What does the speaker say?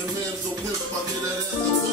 Your man's a whip, I get that ass